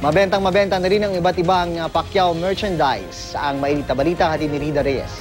Mabentang mabenta na rin ang iba't ibang uh, Pacquiao merchandise. Ang mainit balita hatid ni Rida Reyes.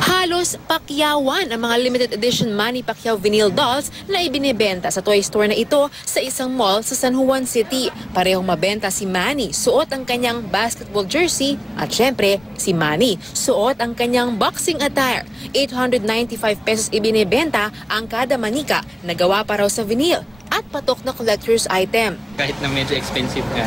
Halos pakyawan ang mga limited edition Manny Pacquiao vinyl dolls na ibinebenta sa toy store na ito sa isang mall sa San Juan City. Parehong mabenta si Manny, suot ang kanyang basketball jersey at syempre si Manny, suot ang kanyang boxing attire. 895 pesos ibinebenta ang kada manika na gawa pa raw sa vinyl at patok na collector's item. kahit na medyo expensive nga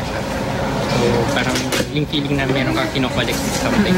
siya. So, parang yung feeling na meron kang kinokollect something.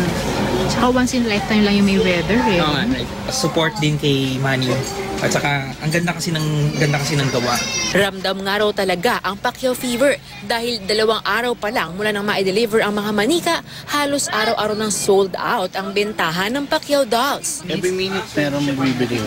Tsaka once in a lifetime lang yung may weather eh. Oo nga, like, support din kay Manny. At saka, ang ganda kasi ng, ganda kasi ng gawa. Ramdam nga raw talaga ang Pacquiao fever dahil dalawang araw pa lang mula nang ma-deliver ang mga manika, halos araw-araw nang sold out ang bentahan ng Pacquiao dolls. Every minute meron bibili.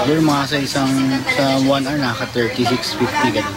Siguro mga sa isang, sa 1 hour, naka 36.50 ganun.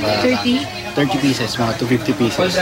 Ka- 30? 30 pieces, mga 250 pieces.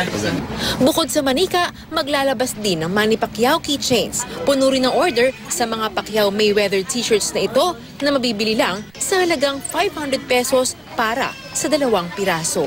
Bukod sa manika, maglalabas din ng Manny Pacquiao keychains. Puno rin ng order sa mga Pacquiao Mayweather t-shirts na ito na mabibili lang sa halagang 500 pesos para sa dalawang piraso.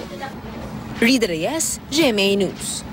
Rida Reyes, GMA News.